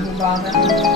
两分八，